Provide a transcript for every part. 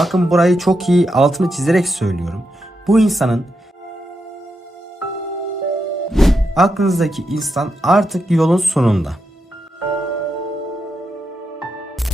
Bakın burayı çok iyi altını çizerek söylüyorum. Bu insanın aklınızdaki insan artık yolun sonunda.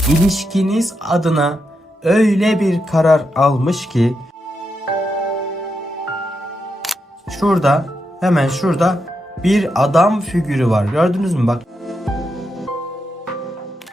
İlişkiniz adına öyle bir karar almış ki şurada hemen şurada bir adam figürü var. Gördünüz mü bak.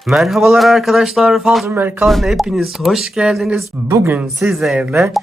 Merhabalar arkadaşlar. Falcımer kanalına hepiniz hoş geldiniz. Bugün sizlerle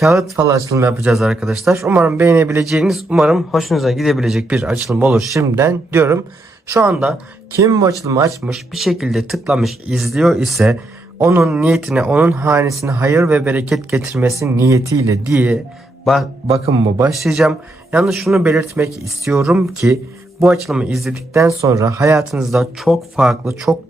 kağıt fal açılımı yapacağız arkadaşlar. Umarım beğenebileceğiniz, umarım hoşunuza gidebilecek bir açılım olur şimdiden diyorum. Şu anda kim bu açılımı açmış bir şekilde tıklamış izliyor ise onun niyetine, onun hanesine hayır ve bereket getirmesi niyetiyle diye bak bakımıma başlayacağım. Yalnız şunu belirtmek istiyorum ki bu açılımı izledikten sonra hayatınızda çok farklı, çok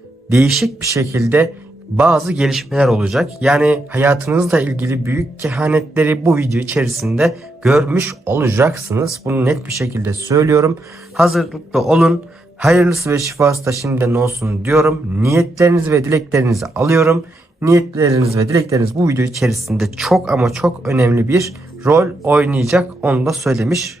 değişik bir şekilde bazı gelişmeler olacak. Yani hayatınızla ilgili büyük kehanetleri bu video içerisinde görmüş olacaksınız. Bunu net bir şekilde söylüyorum. Hazırlıklı olun. Hayırlısı ve şifası da şimdiden olsun diyorum. Niyetlerinizi ve dileklerinizi alıyorum. Niyetleriniz ve dilekleriniz bu video içerisinde çok ama çok önemli bir rol oynayacak. Onu da söylemiş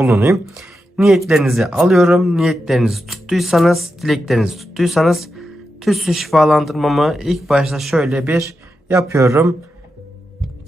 bulunayım. Niyetlerinizi alıyorum. Niyetlerinizi tuttuysanız, dileklerinizi tuttuysanız tütsü şifalandırmamı ilk başta şöyle bir yapıyorum.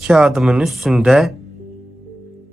Kağıdımın üstünde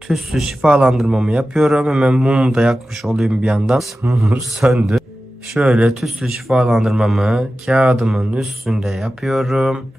tütsü şifalandırmamı yapıyorum. Hemen mumu da yakmış olayım bir yandan. Mumumuz söndü. Şöyle tütsü şifalandırmamı kağıdımın üstünde yapıyorum.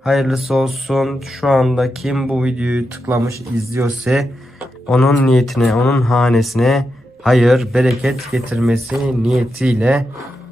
Hayırlısı olsun. Şu anda kim bu videoyu tıklamış izliyorsa onun niyetine, onun hanesine hayır, bereket getirmesi niyetiyle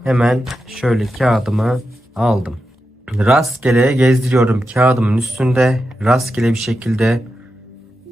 hemen şöyle kağıdımı aldım. Rastgele gezdiriyorum kağıdımın üstünde. Rastgele bir şekilde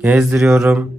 gezdiriyorum.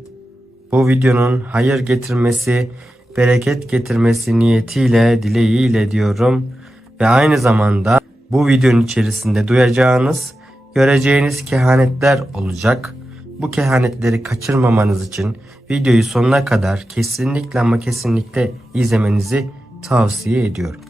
Bu videonun hayır getirmesi, bereket getirmesi niyetiyle, dileğiyle diyorum. Ve aynı zamanda bu videonun içerisinde duyacağınız, göreceğiniz kehanetler olacak. Bu kehanetleri kaçırmamanız için videoyu sonuna kadar kesinlikle ama kesinlikle izlemenizi tavsiye ediyorum.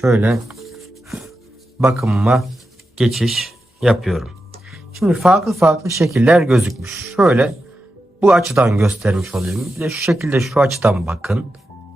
Şöyle bakımıma geçiş yapıyorum. Şimdi farklı farklı şekiller gözükmüş. Şöyle bu açıdan göstermiş olayım. Bir de şu şekilde şu açıdan bakın.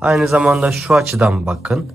Aynı zamanda şu açıdan bakın.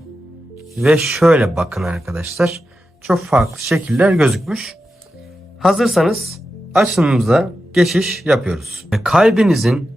Ve şöyle bakın arkadaşlar. Çok farklı şekiller gözükmüş. Hazırsanız açılımımıza geçiş yapıyoruz. Kalbinizin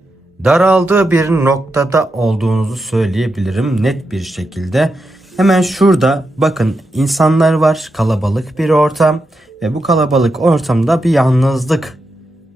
daraldığı bir noktada olduğunuzu söyleyebilirim net bir şekilde. Hemen şurada bakın insanlar var, kalabalık bir ortam ve bu kalabalık ortamda bir yalnızlık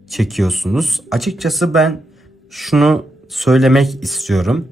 çekiyorsunuz. Açıkçası ben şunu söylemek istiyorum.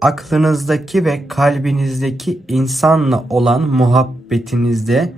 Aklınızdaki ve kalbinizdeki insanla olan muhabbetinizde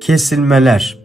kesilmeler,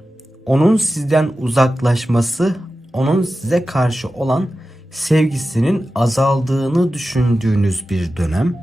onun sizden uzaklaşması, onun size karşı olan sevgisinin azaldığını düşündüğünüz bir dönem.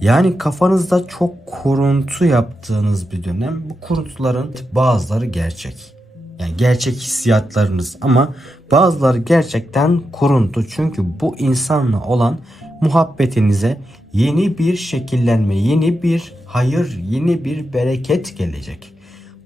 Yani kafanızda çok kuruntu yaptığınız bir dönem. Bu kuruntuların bazıları gerçek. Yani gerçek hissiyatlarınız ama bazıları gerçekten kuruntu. Çünkü bu insanla olan muhabbetinize yeni bir şekillenme, yeni bir hayır, yeni bir bereket gelecek.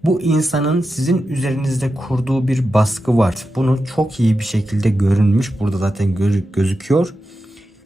Bu insanın sizin üzerinizde kurduğu bir baskı var. Bunu çok iyi bir şekilde görünmüş. Burada zaten gözü- gözüküyor.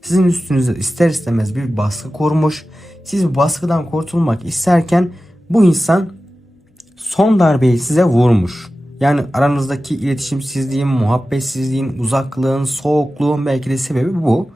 Sizin üstünüzde ister istemez bir baskı kurmuş. Siz bu baskıdan kurtulmak isterken bu insan son darbeyi size vurmuş. Yani aranızdaki iletişimsizliğin, muhabbetsizliğin, uzaklığın, soğukluğun belki de sebebi bu.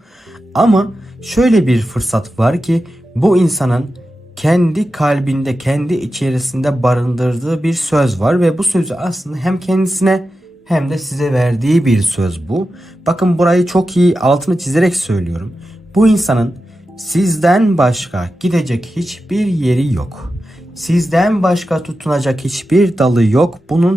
Ama şöyle bir fırsat var ki bu insanın kendi kalbinde, kendi içerisinde barındırdığı bir söz var ve bu sözü aslında hem kendisine hem de size verdiği bir söz bu. Bakın burayı çok iyi altını çizerek söylüyorum. Bu insanın sizden başka gidecek hiçbir yeri yok. Sizden başka tutunacak hiçbir dalı yok. Bunun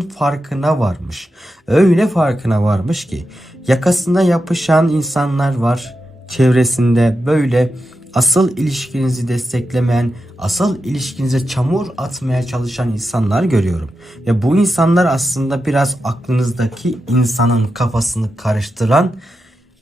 farkına varmış. Öyle farkına varmış ki yakasına yapışan insanlar var çevresinde böyle asıl ilişkinizi desteklemeyen, asıl ilişkinize çamur atmaya çalışan insanlar görüyorum. Ve bu insanlar aslında biraz aklınızdaki insanın kafasını karıştıran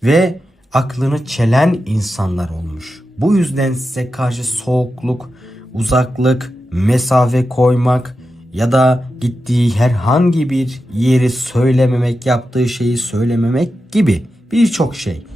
ve aklını çelen insanlar olmuş. Bu yüzden size karşı soğukluk, uzaklık, mesafe koymak, ya da gittiği herhangi bir yeri söylememek, yaptığı şeyi söylememek gibi birçok şey.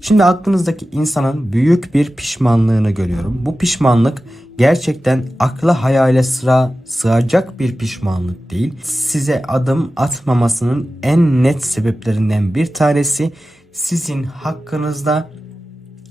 Şimdi aklınızdaki insanın büyük bir pişmanlığını görüyorum. Bu pişmanlık gerçekten akla hayale sıra sığacak bir pişmanlık değil. Size adım atmamasının en net sebeplerinden bir tanesi sizin hakkınızda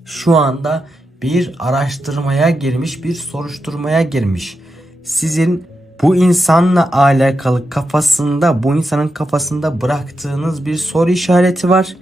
şu anda bir araştırmaya girmiş, bir soruşturmaya girmiş. Sizin bu insanla alakalı kafasında, bu insanın kafasında bıraktığınız bir soru işareti var.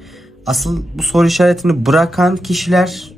Asıl bu soru işaretini bırakan kişiler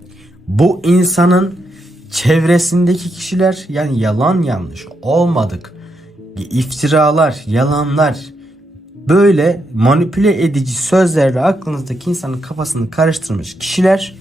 bu insanın çevresindeki kişiler yani yalan yanlış olmadık iftiralar, yalanlar böyle manipüle edici sözlerle aklınızdaki insanın kafasını karıştırmış kişiler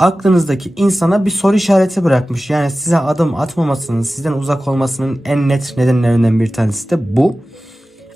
aklınızdaki insana bir soru işareti bırakmış. Yani size adım atmamasının, sizden uzak olmasının en net nedenlerinden bir tanesi de bu.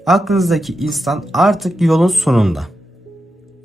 Aklınızdaki insan artık yolun sonunda.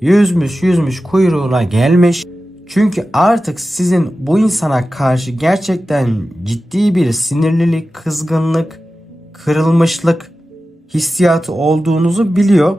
Yüzmüş yüzmüş kuyruğuna gelmiş. Çünkü artık sizin bu insana karşı gerçekten ciddi bir sinirlilik, kızgınlık, kırılmışlık hissiyatı olduğunuzu biliyor.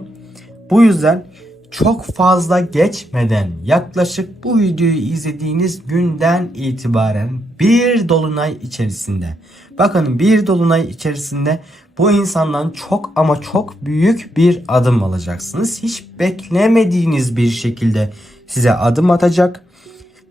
Bu yüzden çok fazla geçmeden yaklaşık bu videoyu izlediğiniz günden itibaren bir dolunay içerisinde bakın bir dolunay içerisinde bu insandan çok ama çok büyük bir adım alacaksınız. Hiç beklemediğiniz bir şekilde size adım atacak.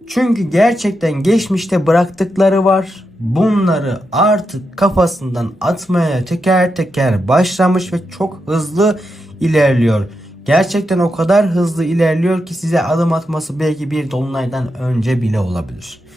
Çünkü gerçekten geçmişte bıraktıkları var. Bunları artık kafasından atmaya teker teker başlamış ve çok hızlı ilerliyor. Gerçekten o kadar hızlı ilerliyor ki size adım atması belki bir dolunaydan önce bile olabilir.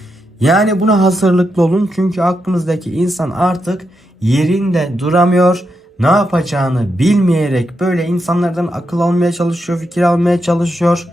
Yani buna hazırlıklı olun çünkü aklınızdaki insan artık yerinde duramıyor. Ne yapacağını bilmeyerek böyle insanlardan akıl almaya çalışıyor, fikir almaya çalışıyor.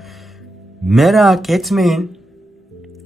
Merak etmeyin.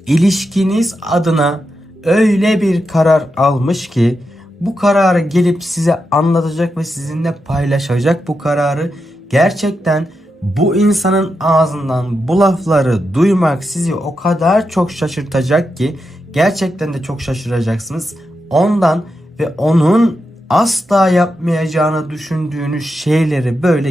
İlişkiniz adına öyle bir karar almış ki bu kararı gelip size anlatacak ve sizinle paylaşacak bu kararı gerçekten bu insanın ağzından bu lafları duymak sizi o kadar çok şaşırtacak ki gerçekten de çok şaşıracaksınız. Ondan ve onun asla yapmayacağını düşündüğünüz şeyleri böyle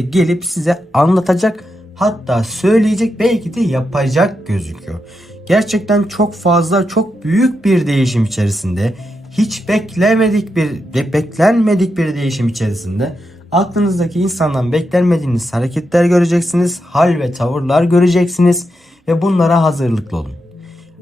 gelip size anlatacak hatta söyleyecek belki de yapacak gözüküyor. Gerçekten çok fazla çok büyük bir değişim içerisinde hiç beklemedik bir beklenmedik bir değişim içerisinde aklınızdaki insandan beklenmediğiniz hareketler göreceksiniz, hal ve tavırlar göreceksiniz ve bunlara hazırlıklı olun.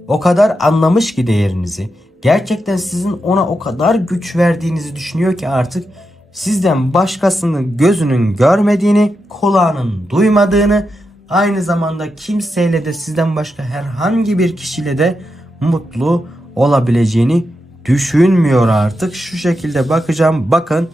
O kadar anlamış ki değerinizi, gerçekten sizin ona o kadar güç verdiğinizi düşünüyor ki artık sizden başkasının gözünün görmediğini, kulağının duymadığını, aynı zamanda kimseyle de sizden başka herhangi bir kişiyle de mutlu olabileceğini düşünmüyor artık. Şu şekilde bakacağım. Bakın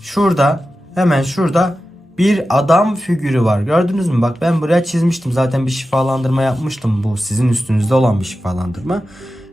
şurada hemen şurada bir adam figürü var. Gördünüz mü? Bak ben buraya çizmiştim. Zaten bir şifalandırma yapmıştım. Bu sizin üstünüzde olan bir şifalandırma.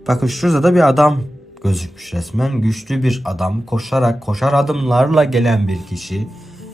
Bakın şurada da bir adam gözükmüş resmen. Güçlü bir adam. Koşarak, koşar adımlarla gelen bir kişi.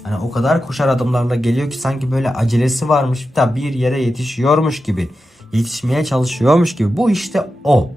Yani o kadar koşar adımlarla geliyor ki sanki böyle acelesi varmış da bir yere yetişiyormuş gibi. Yetişmeye çalışıyormuş gibi. Bu işte o.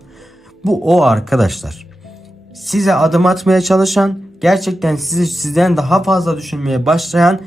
Bu o arkadaşlar. Size adım atmaya çalışan, gerçekten sizi sizden daha fazla düşünmeye başlayan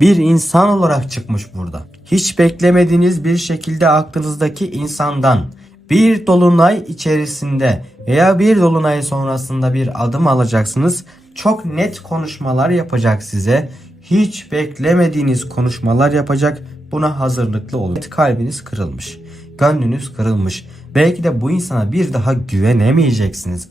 bir insan olarak çıkmış burada. Hiç beklemediğiniz bir şekilde aklınızdaki insandan bir dolunay içerisinde veya bir dolunay sonrasında bir adım alacaksınız. Çok net konuşmalar yapacak size. Hiç beklemediğiniz konuşmalar yapacak. Buna hazırlıklı olun. Kalbiniz kırılmış. Gönlünüz kırılmış. Belki de bu insana bir daha güvenemeyeceksiniz.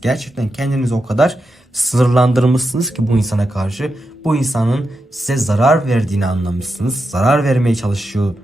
Gerçekten kendinizi o kadar sınırlandırmışsınız ki bu insana karşı. Bu insanın size zarar verdiğini anlamışsınız. Zarar vermeye çalışıyor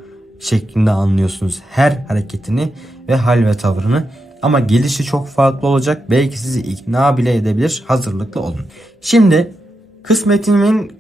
şeklinde anlıyorsunuz her hareketini ve hal ve tavrını. Ama gelişi çok farklı olacak. Belki sizi ikna bile edebilir. Hazırlıklı olun. Şimdi kısmetimin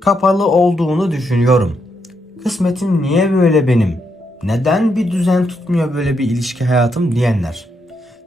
kapalı olduğunu düşünüyorum. Kısmetim niye böyle benim? Neden bir düzen tutmuyor böyle bir ilişki hayatım diyenler.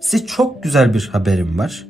Size çok güzel bir haberim var.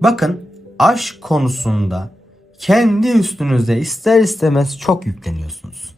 Bakın aşk konusunda kendi üstünüzde ister istemez çok yükleniyorsunuz.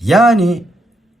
Yani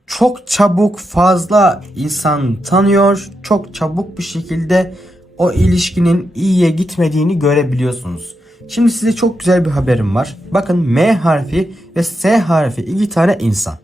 çok çabuk fazla insan tanıyor, çok çabuk bir şekilde o ilişkinin iyiye gitmediğini görebiliyorsunuz. Şimdi size çok güzel bir haberim var. Bakın M harfi ve S harfi iki tane insan.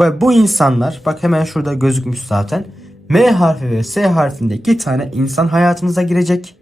Ve bu insanlar bak hemen şurada gözükmüş zaten. M harfi ve S harfinde iki tane insan hayatınıza girecek.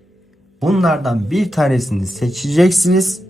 Bunlardan bir tanesini seçeceksiniz.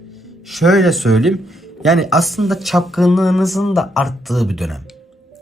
Şöyle söyleyeyim. Yani aslında çapkınlığınızın da arttığı bir dönem.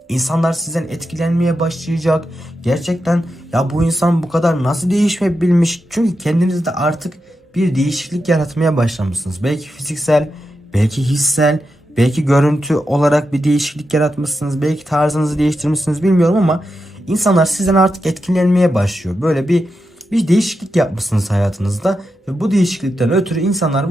İnsanlar sizden etkilenmeye başlayacak. Gerçekten ya bu insan bu kadar nasıl değişmebilmiş? Çünkü kendinizde artık bir değişiklik yaratmaya başlamışsınız. Belki fiziksel, belki hissel, belki görüntü olarak bir değişiklik yaratmışsınız. Belki tarzınızı değiştirmişsiniz bilmiyorum ama insanlar sizden artık etkilenmeye başlıyor. Böyle bir bir değişiklik yapmışsınız hayatınızda ve bu değişiklikten ötürü insanlar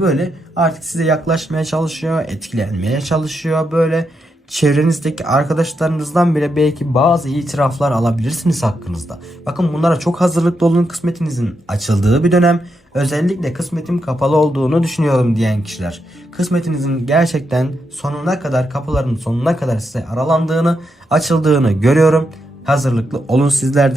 böyle artık size yaklaşmaya çalışıyor, etkilenmeye çalışıyor böyle çevrenizdeki arkadaşlarınızdan bile belki bazı itiraflar alabilirsiniz hakkınızda. Bakın bunlara çok hazırlıklı olun kısmetinizin açıldığı bir dönem. Özellikle kısmetim kapalı olduğunu düşünüyorum diyen kişiler. Kısmetinizin gerçekten sonuna kadar kapıların sonuna kadar size aralandığını, açıldığını görüyorum. Hazırlıklı olun sizler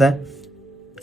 de.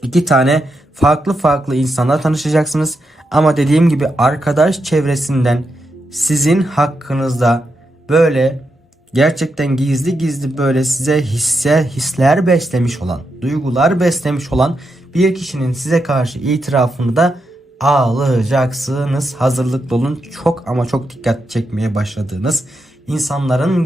İki tane farklı farklı insanla tanışacaksınız. Ama dediğim gibi arkadaş çevresinden sizin hakkınızda böyle gerçekten gizli gizli böyle size hisse, hisler beslemiş olan, duygular beslemiş olan bir kişinin size karşı itirafını da alacaksınız. Hazırlıklı olun. Çok ama çok dikkat çekmeye başladığınız, insanların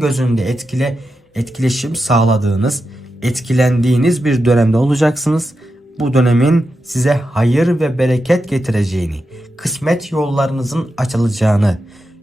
gözünde etkile etkileşim sağladığınız, etkilendiğiniz bir dönemde olacaksınız. Bu dönemin size hayır ve bereket getireceğini, kısmet yollarınızın açılacağını,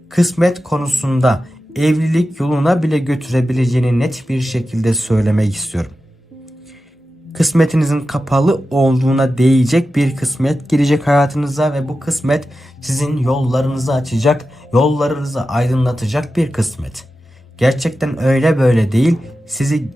kısmet konusunda evlilik yoluna bile götürebileceğini net bir şekilde söylemek istiyorum. Kısmetinizin kapalı olduğuna değecek bir kısmet girecek hayatınıza ve bu kısmet sizin yollarınızı açacak, yollarınızı aydınlatacak bir kısmet. Gerçekten öyle böyle değil, sizi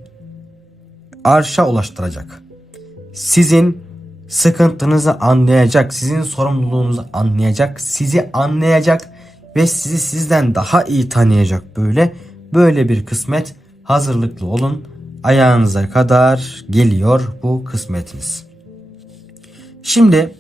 arşa ulaştıracak. Sizin sıkıntınızı anlayacak, sizin sorumluluğunuzu anlayacak, sizi anlayacak ve sizi sizden daha iyi tanıyacak böyle. Böyle bir kısmet hazırlıklı olun. Ayağınıza kadar geliyor bu kısmetiniz. Şimdi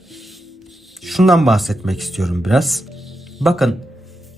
şundan bahsetmek istiyorum biraz. Bakın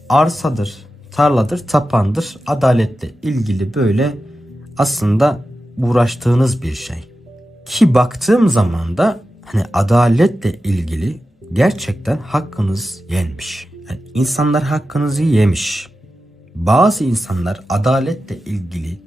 arsadır, tarladır, tapandır, adaletle ilgili böyle aslında uğraştığınız bir şey. Ki baktığım zaman da hani adaletle ilgili gerçekten hakkınız yenmiş. Yani insanlar hakkınızı yemiş. Bazı insanlar adaletle ilgili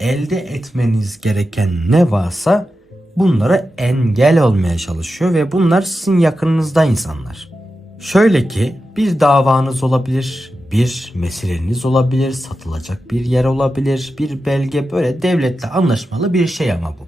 elde etmeniz gereken ne varsa bunlara engel olmaya çalışıyor ve bunlar sizin yakınınızda insanlar. Şöyle ki bir davanız olabilir, bir meseleniz olabilir, satılacak bir yer olabilir, bir belge böyle devletle anlaşmalı bir şey ama bu.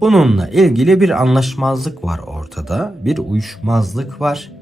Bununla ilgili bir anlaşmazlık var ortada, bir uyuşmazlık var.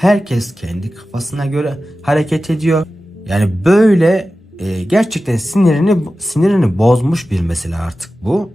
Herkes kendi kafasına göre hareket ediyor. Yani böyle e, gerçekten sinirini sinirini bozmuş bir mesele artık bu.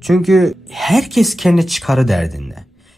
Çünkü herkes kendi çıkarı derdinde.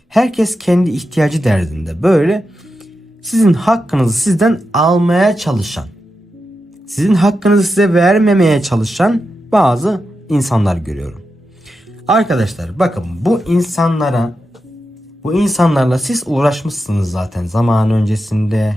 Herkes kendi ihtiyacı derdinde. Böyle sizin hakkınızı sizden almaya çalışan, sizin hakkınızı size vermemeye çalışan bazı insanlar görüyorum. Arkadaşlar bakın bu insanlara bu insanlarla siz uğraşmışsınız zaten zaman öncesinde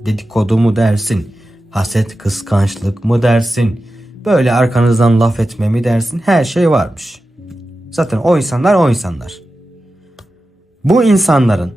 dedikodu mu dersin, haset kıskançlık mı dersin, böyle arkanızdan laf etme mi dersin her şey varmış. Zaten o insanlar o insanlar. Bu insanların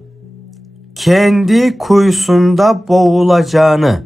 kendi kuyusunda boğulacağını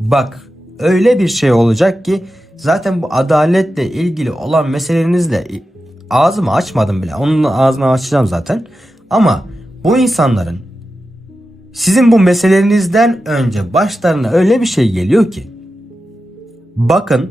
bak öyle bir şey olacak ki zaten bu adaletle ilgili olan meselenizle ağzımı açmadım bile. Onun ağzını açacağım zaten. Ama bu insanların sizin bu meselelerinizden önce başlarına öyle bir şey geliyor ki bakın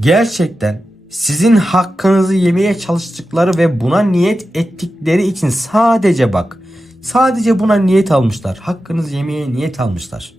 gerçekten sizin hakkınızı yemeye çalıştıkları ve buna niyet ettikleri için sadece bak sadece buna niyet almışlar. Hakkınızı yemeye niyet almışlar.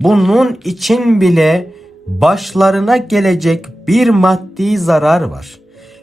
Bunun için bile başlarına gelecek bir maddi zarar var.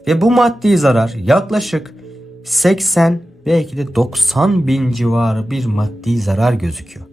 Ve bu maddi zarar yaklaşık 80 belki de 90 bin civarı bir maddi zarar gözüküyor.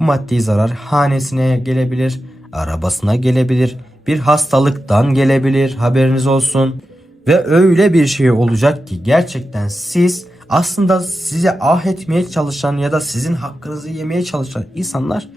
Bu maddi zarar hanesine gelebilir, arabasına gelebilir, bir hastalıktan gelebilir haberiniz olsun. Ve öyle bir şey olacak ki gerçekten siz aslında size ah etmeye çalışan ya da sizin hakkınızı yemeye çalışan insanlar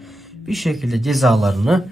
bir şekilde cezalarını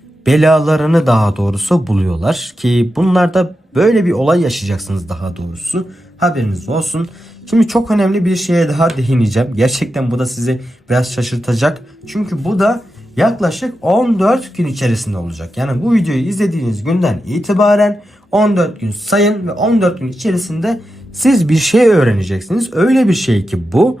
belalarını daha doğrusu buluyorlar ki bunlarda böyle bir olay yaşayacaksınız daha doğrusu haberiniz olsun. Şimdi çok önemli bir şeye daha değineceğim. Gerçekten bu da sizi biraz şaşırtacak. Çünkü bu da yaklaşık 14 gün içerisinde olacak. Yani bu videoyu izlediğiniz günden itibaren 14 gün sayın ve 14 gün içerisinde siz bir şey öğreneceksiniz. Öyle bir şey ki bu.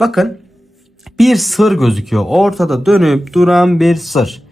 Bakın bir sır gözüküyor. Ortada dönüp duran bir sır.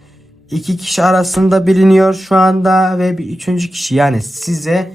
İki kişi arasında biliniyor şu anda ve bir üçüncü kişi yani size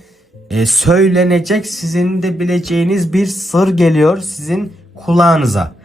e, söylenecek sizin de bileceğiniz bir sır geliyor sizin kulağınıza.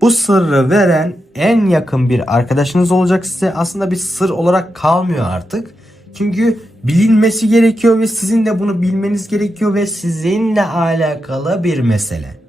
Bu sırrı veren en yakın bir arkadaşınız olacak size. Aslında bir sır olarak kalmıyor artık. Çünkü bilinmesi gerekiyor ve sizin de bunu bilmeniz gerekiyor ve sizinle alakalı bir mesele.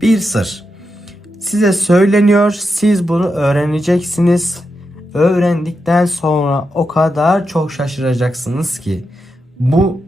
Bir sır. Size söyleniyor, siz bunu öğreneceksiniz. Öğrendikten sonra o kadar çok şaşıracaksınız ki bu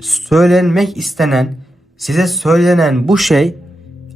söylenmek istenen, size söylenen bu şey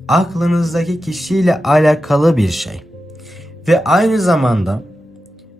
aklınızdaki kişiyle alakalı bir şey. Ve aynı zamanda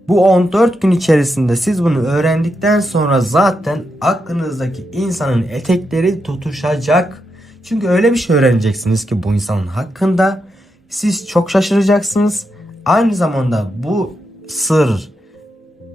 bu 14 gün içerisinde siz bunu öğrendikten sonra zaten aklınızdaki insanın etekleri tutuşacak. Çünkü öyle bir şey öğreneceksiniz ki bu insanın hakkında siz çok şaşıracaksınız. Aynı zamanda bu sır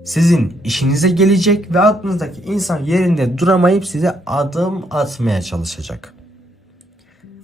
sizin işinize gelecek ve aklınızdaki insan yerinde duramayıp size adım atmaya çalışacak.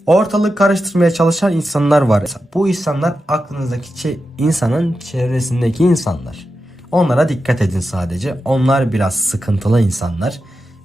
Ortalık karıştırmaya çalışan insanlar var. Bu insanlar aklınızdaki insanın çevresindeki insanlar. Onlara dikkat edin sadece. Onlar biraz sıkıntılı insanlar.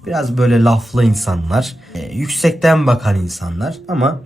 Biraz böyle laflı insanlar. e, yüksekten bakan insanlar. Ama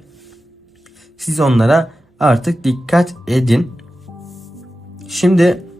siz onlara artık dikkat edin. Şimdi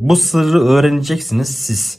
bu sırrı öğreneceksiniz siz.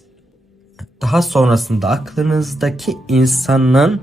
Daha sonrasında aklınızdaki insanın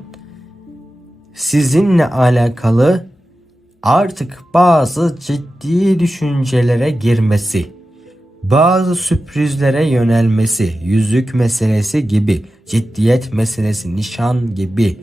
sizinle alakalı artık bazı ciddi düşüncelere girmesi, bazı sürprizlere yönelmesi, yüzük meselesi gibi, ciddiyet meselesi, nişan gibi,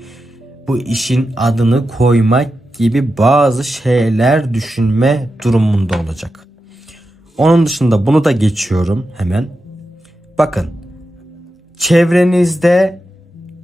bu işin adını koymak gibi bazı şeyler düşünme durumunda olacak. Onun dışında bunu da geçiyorum hemen. Bakın çevrenizde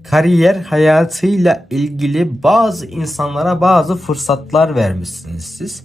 kariyer hayatıyla ilgili bazı insanlara bazı fırsatlar vermişsiniz siz.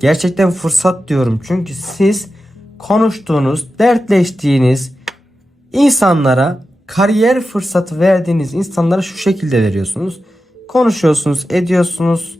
Gerçekten fırsat diyorum çünkü siz konuştuğunuz, dertleştiğiniz insanlara kariyer fırsatı verdiğiniz insanlara şu şekilde veriyorsunuz. Konuşuyorsunuz, ediyorsunuz.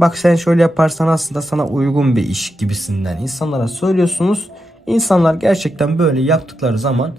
Bak sen şöyle yaparsan aslında sana uygun bir iş gibisinden insanlara söylüyorsunuz. İnsanlar gerçekten böyle yaptıkları zaman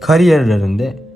kariyerlerinde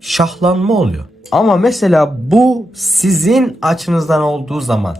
şahlanma oluyor. Ama mesela bu sizin açınızdan olduğu zaman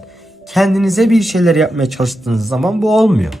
kendinize bir şeyler yapmaya çalıştığınız zaman bu olmuyor.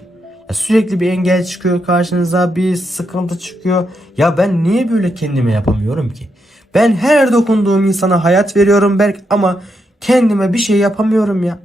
Sürekli bir engel çıkıyor karşınıza bir sıkıntı çıkıyor. Ya ben niye böyle kendime yapamıyorum ki? Ben her dokunduğum insana hayat veriyorum Berk ama kendime bir şey yapamıyorum ya.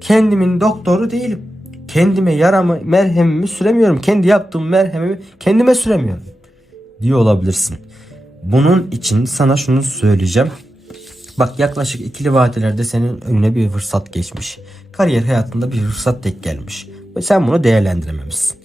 Kendimin doktoru değilim. Kendime yaramı, merhemimi süremiyorum. Kendi yaptığım merhemimi kendime süremiyorum. Diye olabilirsin. Bunun için sana şunu söyleyeceğim. Bak yaklaşık ikili vadelerde senin önüne bir fırsat geçmiş. Kariyer hayatında bir fırsat tek gelmiş. Ve sen bunu değerlendirememişsin.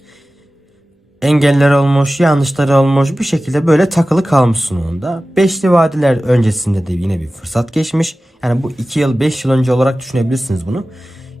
Engeller olmuş, yanlışları olmuş bir şekilde böyle takılı kalmışsın onda. Beşli vadeler öncesinde de yine bir fırsat geçmiş. Yani bu 2 yıl 5 yıl önce olarak düşünebilirsiniz bunu.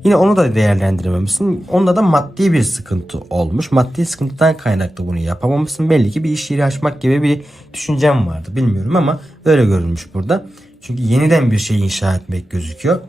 Yine onu da değerlendirememişsin. Onda da maddi bir sıkıntı olmuş. Maddi sıkıntıdan kaynaklı bunu yapamamışsın. Belli ki bir iş yeri açmak gibi bir düşüncem vardı. Bilmiyorum ama öyle görülmüş burada. Çünkü yeniden bir şey inşa etmek gözüküyor.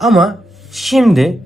Ama şimdi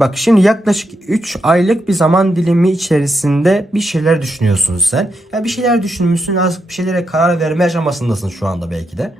bak şimdi yaklaşık 3 aylık bir zaman dilimi içerisinde bir şeyler düşünüyorsun sen. Ya bir şeyler düşünmüşsün artık bir şeylere karar verme aşamasındasın şu anda belki de.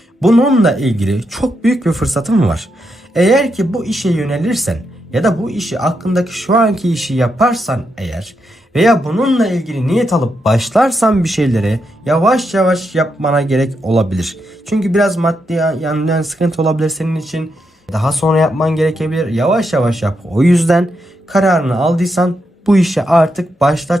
Bununla ilgili çok büyük bir fırsatım var. Eğer ki bu işe yönelirsen ya da bu işi aklındaki şu anki işi yaparsan eğer veya bununla ilgili niyet alıp başlarsan bir şeyleri yavaş yavaş yapmana gerek olabilir. Çünkü biraz maddi yandan sıkıntı olabilir senin için. Daha sonra yapman gerekebilir. Yavaş yavaş yap. O yüzden kararını aldıysan bu işe artık başla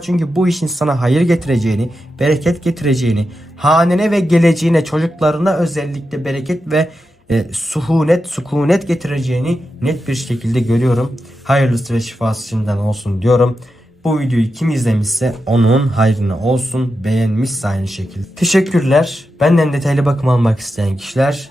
çünkü bu işin sana hayır getireceğini, bereket getireceğini, hanene ve geleceğine, çocuklarına özellikle bereket ve e, suhunet, sukunet getireceğini net bir şekilde görüyorum. Hayırlısı ve şifası şimdiden olsun diyorum. Bu videoyu kim izlemişse onun hayrına olsun. Beğenmişse aynı şekilde. Teşekkürler. Benden detaylı bakım almak isteyen kişiler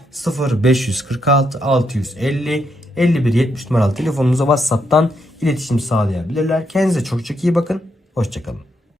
0546 650 51 70 numaralı telefonumuza WhatsApp'tan iletişim sağlayabilirler. Kendinize çok çok iyi bakın. Hoşçakalın.